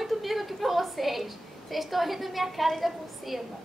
Muito bico aqui pra vocês. Vocês estão rindo da minha cara ainda por cima.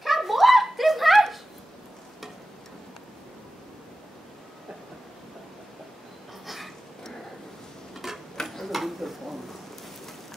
Acabou? Tem mais?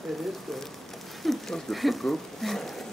preocupe.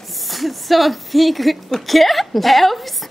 Something. O quê? Helps?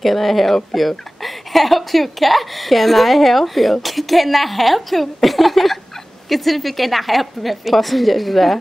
Can I help you? Help you, quê? Can I help you? Can I help you? O que significa can I help, minha filha? Posso te ajudar?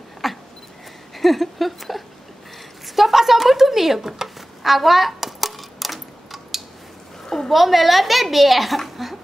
Estou passando muito mico. Agora, o bom melhor é beber.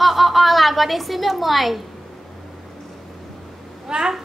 Ó, ó, ó, lá, agora esse é minha mãe. Lá.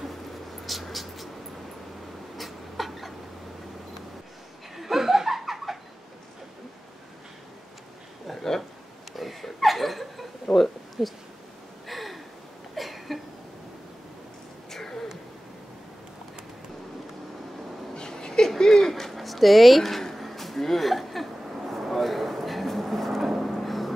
Stay.